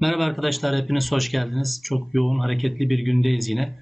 Merhaba arkadaşlar, hepiniz hoş geldiniz. Çok yoğun, hareketli bir gündeyiz yine.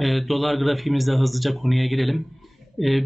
E, dolar grafiğimizde hızlıca konuya girelim. E,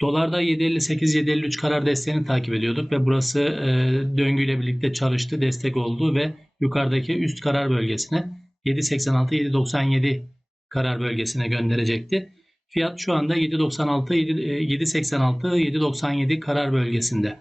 dolarda 7.58-7.53 karar desteğini takip ediyorduk ve burası e, döngüyle birlikte çalıştı, destek oldu ve yukarıdaki üst karar bölgesine 7.86-7.97 karar bölgesine gönderecekti. Fiyat şu anda 7.96, 7.86, 7.97 karar bölgesinde.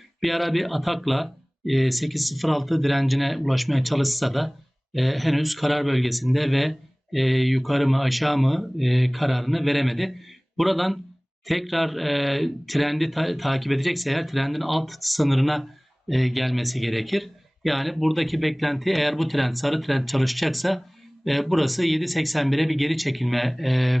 Bir ara bir atakla 8.06 direncine ulaşmaya çalışsa da e, henüz karar bölgesinde ve e, yukarı mı aşağı mı e, kararını veremedi. Buradan tekrar e, trendi ta- takip edecekse eğer trendin alt sınırına e, gelmesi gerekir. Yani buradaki beklenti eğer bu trend sarı trend çalışacaksa e, burası 7.81'e bir geri çekilme e,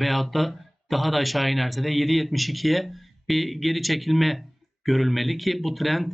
veyahut da daha da aşağı inerse de 7.72'ye bir geri çekilme görülmeli ki bu trend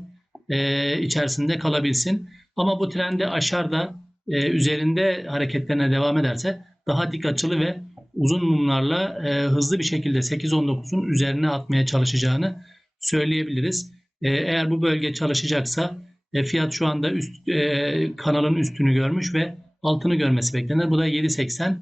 e, içerisinde kalabilsin. Ama bu trendi aşar da e, üzerinde hareketlerine devam ederse daha dik açılı ve uzun mumlarla e, hızlı bir şekilde 8-19'un üzerine atmaya çalışacağını söyleyebiliriz. E, eğer bu bölge çalışacaksa e, fiyat şu anda üst e, kanalın üstünü görmüş ve altını görmesi beklenir. Bu da 7.80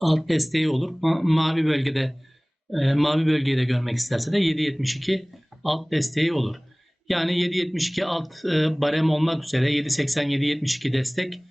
alt desteği olur. Ma- mavi bölgede e, mavi bölgeyi de görmek isterse de 7.72 alt desteği olur. Yani 7.72 alt e, barem olmak üzere 7.80 7.72 destek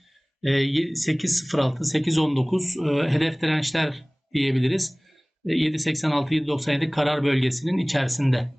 e, 8.06 8.19 e, hedef dirençler diyebiliriz. E, 7.86 7.97 karar bölgesinin içerisinde.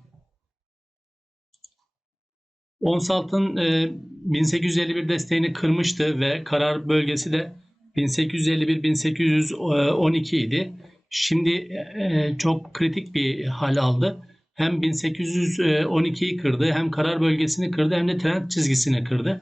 Ons altın e, 1851 desteğini kırmıştı ve karar bölgesi de 1851-1812 idi. Şimdi e, çok kritik bir hal aldı. Hem 1812'yi kırdı, hem karar bölgesini kırdı, hem de trend çizgisini kırdı.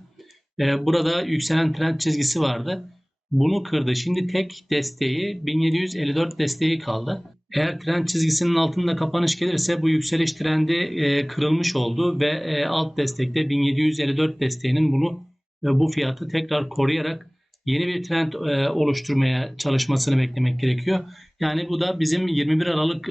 E, burada yükselen trend çizgisi vardı. Bunu kırdı. Şimdi tek desteği 1754 desteği kaldı. Eğer trend çizgisinin altında kapanış gelirse bu yükseliş trendi e, kırılmış oldu ve e, alt destekte 1754 desteğinin bunu e, bu fiyatı tekrar koruyarak yeni bir trend oluşturmaya çalışmasını beklemek gerekiyor. Yani bu da bizim 21 Aralık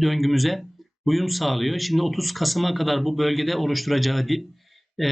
döngümüze uyum sağlıyor. Şimdi 30 Kasım'a kadar bu bölgede oluşturacağı dip e,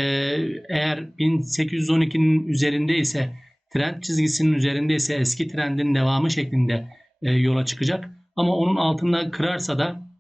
eğer 1812'nin üzerinde ise trend çizgisinin üzerinde ise eski trendin devamı şeklinde e, yola çıkacak. Ama onun altında kırarsa da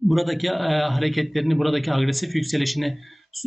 buradaki e, hareketlerini, buradaki agresif yükselişini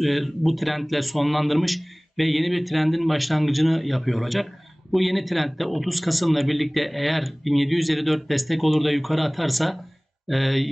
e, bu trendle sonlandırmış ve yeni bir trendin başlangıcını yapıyor olacak. Bu yeni trendde 30 Kasım'la birlikte eğer 1754 destek olur da yukarı atarsa e,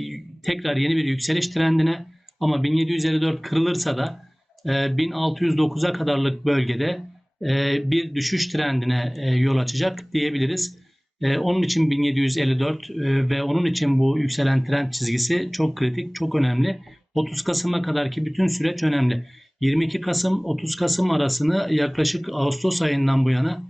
tekrar yeni bir yükseliş trendine ama 1754 kırılırsa da e, 1609'a kadarlık bölgede e, bir düşüş trendine e, yol açacak diyebiliriz. E, onun için 1754 e, ve onun için bu yükselen trend çizgisi çok kritik, çok önemli. 30 Kasım'a kadarki bütün süreç önemli. 22 Kasım 30 Kasım arasını yaklaşık Ağustos ayından bu yana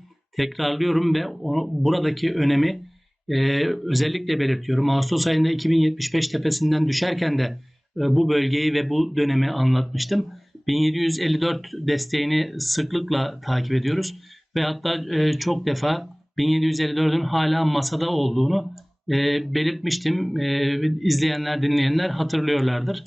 tekrarlıyorum ve onu, buradaki önemi e, özellikle belirtiyorum. Ağustos ayında 2075 tepesinden düşerken de e, bu bölgeyi ve bu dönemi anlatmıştım. 1754 desteğini sıklıkla takip ediyoruz ve hatta e, çok defa 1754'ün hala masada olduğunu e, belirtmiştim. E, izleyenler, dinleyenler hatırlıyorlardır.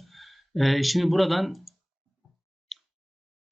E, şimdi buradan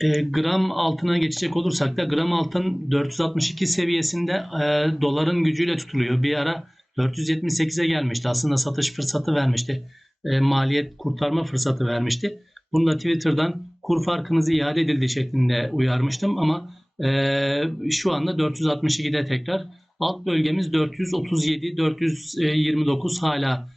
e, gram altına geçecek olursak da gram altın 462 seviyesinde e, doların gücüyle tutuluyor. Bir ara 478'e gelmişti. Aslında satış fırsatı vermişti. E, maliyet kurtarma fırsatı vermişti. Bunu da Twitter'dan kur farkınızı iade edildi şeklinde uyarmıştım ama e, şu anda 462'de tekrar. Alt bölgemiz 437, 429 hala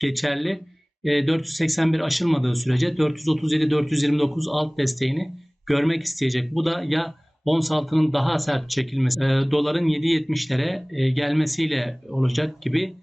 geçerli. E, 481 aşılmadığı sürece 437, 429 alt desteğini görmek isteyecek. Bu da ya ons altının daha sert çekilmesi, e, doların 7.70'lere e, gelmesiyle olacak gibi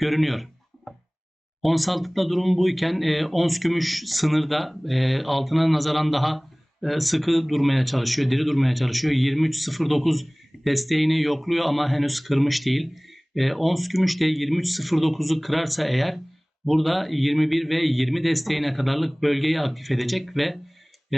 görünüyor. Ons altında durum buyken e, ons gümüş sınırda e, altına nazaran daha e, sıkı durmaya çalışıyor, diri durmaya çalışıyor. 23.09 desteğini yokluyor ama henüz kırmış değil. E, ons gümüş de 23.09'u kırarsa eğer burada 21 ve 20 desteğine kadarlık bölgeyi aktif edecek ve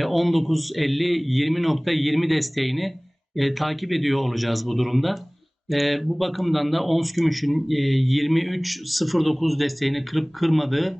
19.50-20.20 desteğini e, takip ediyor olacağız bu durumda. E, bu bakımdan da ons gümüşün e, 23.09 desteğini kırıp kırmadığı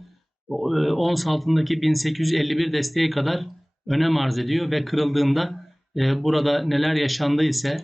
e, ons altındaki 1851 desteği kadar önem arz ediyor ve kırıldığında e, burada neler yaşandıysa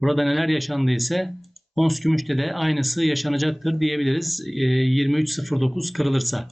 burada neler yaşandıysa ons gümüşte de aynısı yaşanacaktır diyebiliriz. E, 23.09 kırılırsa.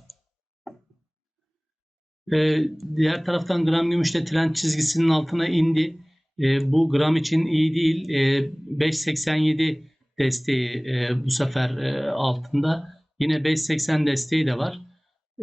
E, diğer taraftan gram gümüşte trend çizgisinin altına indi. E, bu gram için iyi değil. E, 5.87 desteği e, bu sefer e, altında. Yine 5.80 desteği de var.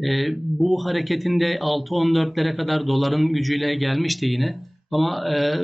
E, bu hareketinde 6.14'lere kadar doların gücüyle gelmişti yine. Ama e,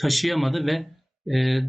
taşıyamadı ve e,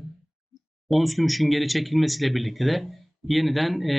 ons gümüşün geri çekilmesiyle birlikte de yeniden e,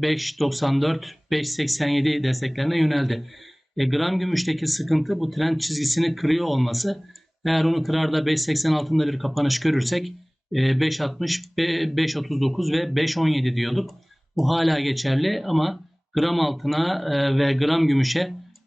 5.94 5.87 desteklerine yöneldi. E, gram gümüşteki sıkıntı bu trend çizgisini kırıyor olması. Eğer onu kırar da 5.80 altında bir kapanış görürsek e, 5.60, 5.39 ve 5.17 diyorduk. Bu hala geçerli ama gram altına e, ve gram gümüşe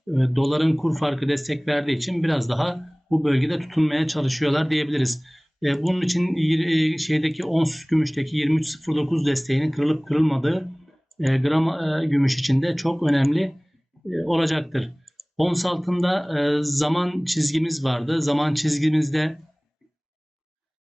e, doların kur farkı destek verdiği için biraz daha bu bölgede tutunmaya çalışıyorlar diyebiliriz. E, bunun için e, şeydeki ons gümüşteki 23.09 desteğinin kırılıp kırılmadığı e, gram e, gümüş için de çok önemli olacaktır. Ons altında e, zaman çizgimiz vardı. Zaman çizgimizde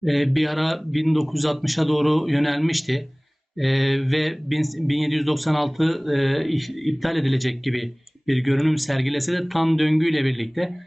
e, bir ara 1960'a doğru yönelmişti. E, ve 1796 e, iptal edilecek gibi bir görünüm sergilese de tam döngüyle birlikte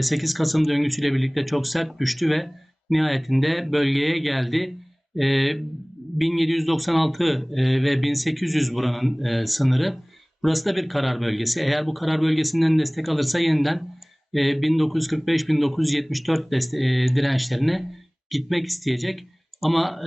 8 Kasım döngüsüyle birlikte çok sert düştü ve nihayetinde bölgeye geldi. 1796 ve 1800 buranın sınırı. Burası da bir karar bölgesi. Eğer bu karar bölgesinden destek alırsa yeniden 1945-1974 dirençlerine gitmek isteyecek. Ama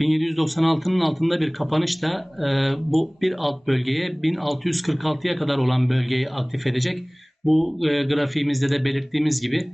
1796'nın altında bir kapanış da bu bir alt bölgeye 1646'ya kadar olan bölgeyi aktif edecek. Bu e, grafiğimizde de belirttiğimiz gibi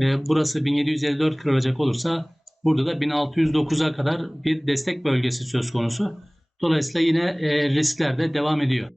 e, burası 1754 kırılacak olursa burada da 1609'a kadar bir destek bölgesi söz konusu. Dolayısıyla yine e, riskler de devam ediyor.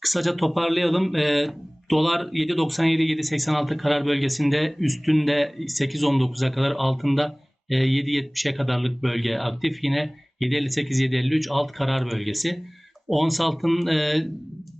Kısaca toparlayalım. E, dolar 7.97-7.86 karar bölgesinde üstünde 8.19'a kadar altında e, 7.70'e kadarlık bölge aktif. Yine 7.58-7.53 alt karar bölgesi. Ons altın e,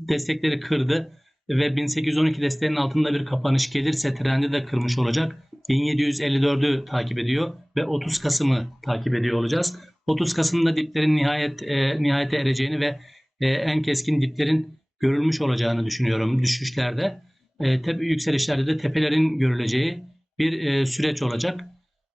destekleri kırdı ve 1812 desteğinin altında bir kapanış gelirse trendi de kırmış olacak. 1754'ü takip ediyor ve 30 Kasım'ı takip ediyor olacağız. 30 Kasım'da diplerin nihayet e, nihayete ereceğini ve e, en keskin diplerin görülmüş olacağını düşünüyorum düşüşlerde. E, tepe, yükselişlerde de tepelerin görüleceği bir e, süreç olacak.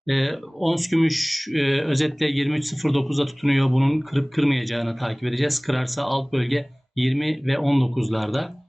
E, ons gümüş e, özetle 23.09'da tutunuyor. Bunun kırıp kırmayacağını takip edeceğiz. Kırarsa alt bölge 20 ve 19'larda.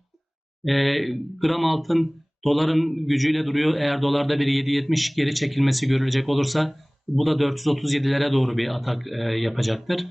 E, gram altın doların gücüyle duruyor. Eğer dolarda bir 7.70 geri çekilmesi görülecek olursa bu da 437'lere doğru bir atak e, yapacaktır.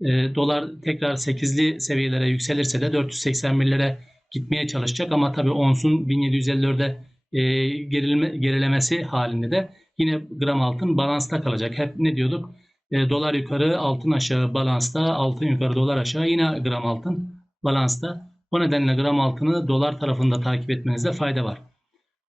E, dolar tekrar 8'li seviyelere yükselirse de 481'lere gitmeye çalışacak ama tabii onsun 1754'e e, gerilme, gerilemesi halinde de yine gram altın balansta kalacak. Hep ne diyorduk? E, dolar yukarı, altın aşağı balansta, altın yukarı, dolar aşağı yine gram altın balansta. O nedenle gram altını dolar tarafında takip etmenizde fayda var.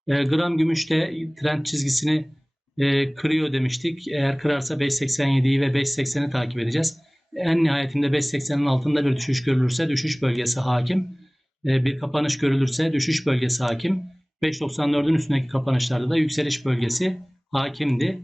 E, gram gümüş de trend çizgisini e, kırıyor demiştik. Eğer kırarsa 5.87'yi ve 5.80'i takip edeceğiz. En nihayetinde 5.80'in altında bir düşüş görülürse düşüş bölgesi hakim. E, bir kapanış görülürse düşüş bölgesi hakim. 5.94'ün üstündeki kapanışlarda da yükseliş bölgesi hakimdi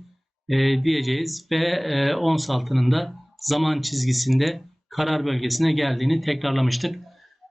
e, diyeceğiz. Ve e, ons altının da zaman çizgisinde karar bölgesine geldiğini tekrarlamıştık.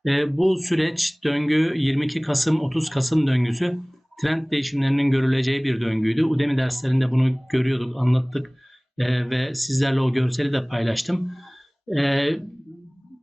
E, bu süreç döngü 22 Kasım 30 Kasım döngüsü trend değişimlerinin görüleceği bir döngüydü. Udemy derslerinde bunu görüyorduk, anlattık e, ve sizlerle o görseli de paylaştım. E,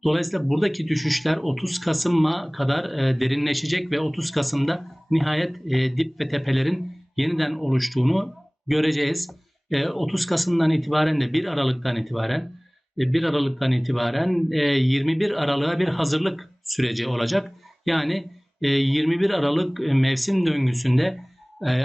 dolayısıyla buradaki düşüşler 30 Kasım'a kadar e, derinleşecek ve 30 Kasım'da nihayet e, dip ve tepelerin yeniden oluştuğunu göreceğiz. E, 30 Kasım'dan itibaren de 1 Aralık'tan itibaren 1 Aralık'tan itibaren 21 Aralık'a bir hazırlık süreci olacak. Yani 21 Aralık mevsim döngüsünde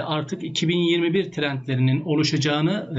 artık 2021 trendlerinin oluşacağını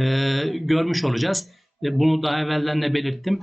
görmüş olacağız. Bunu daha evvelden de belirttim.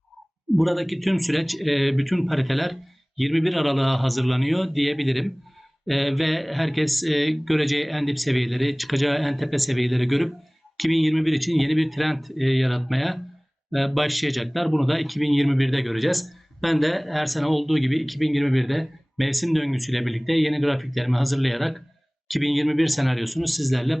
Buradaki tüm süreç, bütün pariteler 21 Aralık'a hazırlanıyor diyebilirim. Ve herkes göreceği en dip seviyeleri, çıkacağı en tepe seviyeleri görüp 2021 için yeni bir trend yaratmaya e, başlayacaklar. Bunu da 2021'de göreceğiz. Ben de her sene olduğu gibi 2021'de mevsim döngüsüyle birlikte yeni grafiklerimi hazırlayarak 2021 senaryosunu sizlerle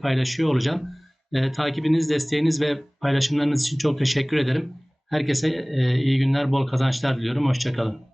paylaşıyor olacağım. E, takibiniz, desteğiniz ve paylaşımlarınız için çok teşekkür ederim. Herkese e, iyi günler, bol kazançlar diliyorum. Hoşçakalın.